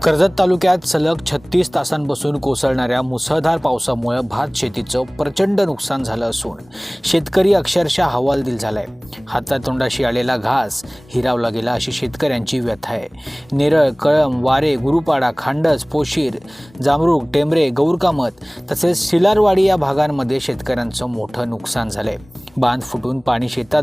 कर्जत तालुक्यात सलग छत्तीस तासांपासून कोसळणाऱ्या मुसळधार पावसामुळे भात शेतीचं प्रचंड नुकसान झालं असून शेतकरी अक्षरशः हवालदिल झालाय. हातातोंडाशी आलेला घास हिरावला गेला अशी शेतकऱ्यांची व्यथा आहे. नेरळ कळम वारे गुरुपाडा खांडस पोशीर जामरूक टेंबरे गौरकामत तसेच शिलारवाडी या भागांमध्ये शेतकऱ्यांचं मोठं नुकसान झालंय. बांध फुटून पाणी शेतात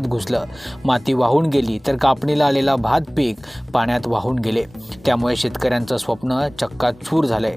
घुसलं. माती वाहून गेली तर कापणीला आलेला भात पीक पाण्यात वाहून गेले. त्यामुळे शेतकऱ्यांचं स्वप्न चक्काचूर झालंय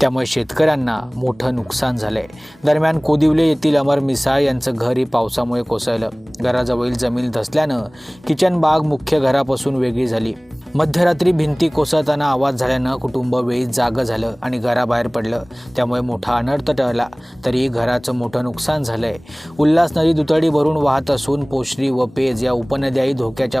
त्यामुळे शेतकऱ्यांना मोठं नुकसान झालंय दरम्यान कोदिवले येथील अमर मिसाळ यांचं घरही पावसामुळे कोसळलं. घराजवळील जमीन धसल्यानं किचन बाग मुख्य घरापासून वेगळी झाली. मध्यरात्री भिंती कोसळताना आवाज झाल्यानं कुटुंब वेळीत जागं झालं आणि घराबाहेर पडलं. त्यामुळे मोठा अनर्थ टळला. तरीही घराचं मोठं नुकसान झालंय. उल्हास नदी दुतडी भरून वाहत असून पोश्री व पेज या उपनद्याही धोक्याच्या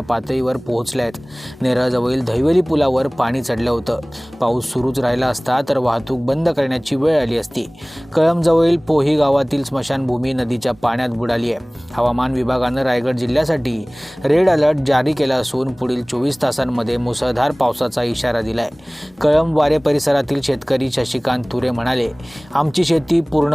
पातळीवर पोहोचल्या आहेत नेरळजवळील धैवली पुलावर पाणी चढलं होतं. पाऊस सुरूच राहिला असता तर वाहतूक बंद करण्याची वेळ आली असती. कळमजवळील पोही गावातील स्मशानभूमी नदीच्या पाण्यात बुडाली आहे. हवामान विभागानं रायगड जिल्ह्यासाठी रेड अलर्ट जारी केला असून पुढील चोवीस तासांमध्ये मुसळधार पावसाचा इशारा दिलाय. आहे कळंबवारे परिसरातील शेतकरी शशिकांत तुरे म्हणाले आमची शेती पूर्ण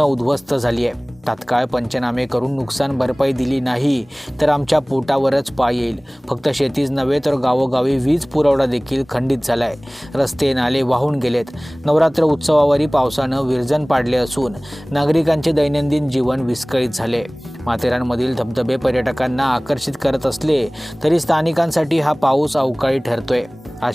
उद्ध्वस्त झाली आहे. तात्काळ पंचनामे करून नुकसान भरपाई दिली नाही तर आमच्या पोटावरच पाय येईल. फक्त शेतीच नव्हे तर गावोगावी वीज पुरवठा देखील खंडित झालाय. रस्ते नाले वाहून गेलेत. नवरात्र उत्सवावरही पावसानं विरजन पाडले असून नागरिकांचे दैनंदिन जीवन विस्कळीत झाले. माथेरानमधील धबधबे पर्यटकांना आकर्षित करत असले तरी स्थानिकांसाठी हा पाऊस अवकाळी ठरतोय. आज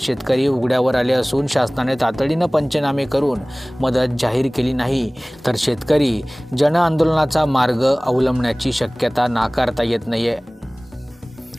शेतकरी उघड्यावर आले असून शासनाने तातडीनं पंचनामे करून मदत जाहीर केली नाही. तर शेतकरी जनआंदोलनाचा मार्ग अवलंबण्याची शक्यता नाकारता येत नाहीये.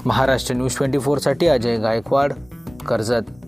महाराष्ट्र न्यूज ट्वेंटी फोरसाठी अजय गायकवाड कर्जत.